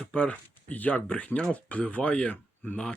тепер як брехня впливає на,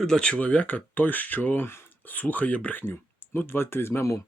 на чоловіка, той, що слухає брехню. Ну, давайте візьмемо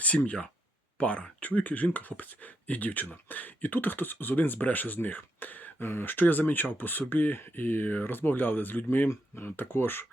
сім'я, пара, чоловік, і жінка, хлопець і дівчина. І тут хтось з один збреше з них. Е, Що я замічав по собі і розмовляли з людьми, е, також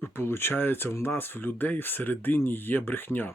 виходить, в нас, в людей, всередині є брехня.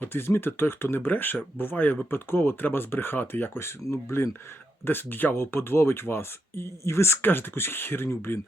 От візьміть той, хто не бреше, буває випадково, треба збрехати якось, ну блін, десь дьявол подловить вас, і, і ви скажете якусь херню, блін.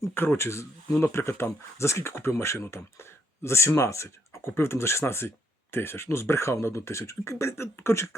Ну, Коротше, ну, наприклад, там, за скільки купив машину там? За 17, а купив там за 16 тисяч. Ну, збрехав на одну тисячу. Коротше,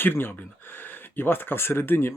херня, блін. І вас така всередині.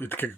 І таке.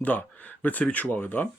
Да, ви це відчували, да?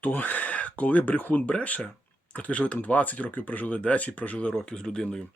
То коли брехун бреше, от ви жили там 20 років, прожили 10, прожили років з людиною.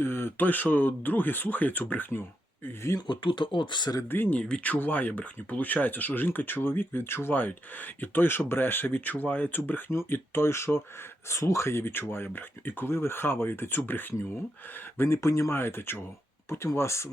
Е, Той, що другий слухає цю брехню, він отут, от всередині відчуває брехню. Получається, що жінка і чоловік відчувають. І той, що бреше, відчуває цю брехню, і той, що слухає, відчуває брехню. І коли ви хаваєте цю брехню, ви не розумієте чого. Потім вас,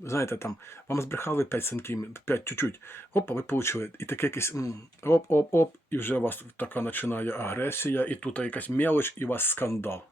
знаєте, там, вам збрехали 5 сантиметрів, 5 чуть-чуть, опа, ви получили. І таке якесь оп-оп-оп, і вже у вас така починає агресія, і тут якась мелоч, і у вас скандал.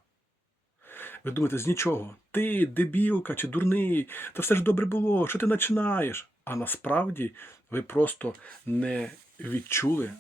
Ви думаєте, з нічого. Ти, дебілка чи дурний, та все ж добре було, що ти починаєш? А насправді ви просто не відчули,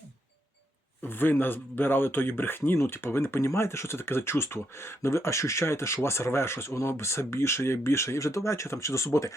ви назбирали тої брехні, ну, типу, ви не розумієте, що це таке за чувство. Ну ви ощущаєте, що у вас рве щось, воно все більше і більше, і вже до вечора там, чи до суботи,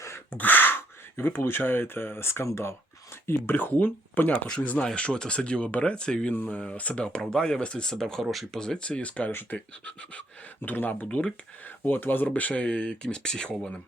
і ви получаєте скандал. І брехун, понятно, що він знає, що це все діло береться, і він е, себе оправдає, виставить себе в хорошій позиції і скаже, що ти дурна будурик, от вас зробить ще якимось психованим.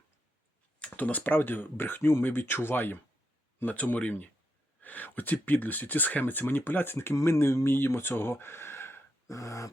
То насправді брехню ми відчуваємо на цьому рівні. Оці підлості, ці схеми, ці маніпуляції, які ми не вміємо цього е,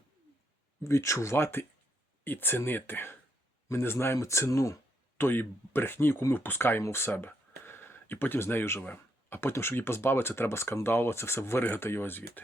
відчувати і цінити. Ми не знаємо ціну тої брехні, яку ми впускаємо в себе. І потім з нею живемо. А потім, щоб її позбавитися, треба скандалу, це все виригати його звідти.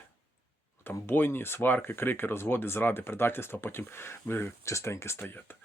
Там бойні, сварки, крики, розводи, зради, предательства, потім ви чистенькі стаєте.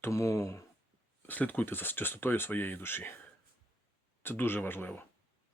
Тому слідкуйте за чистотою своєї душі. Це дуже важливо.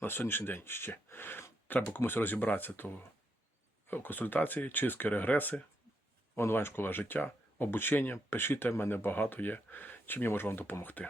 На сьогоднішній день ще. Треба комусь розібратися, то консультації, чистки, регреси, онлайн-школа життя, обучення. Пишіть, в мене багато є. Чим я можу вам допомогти.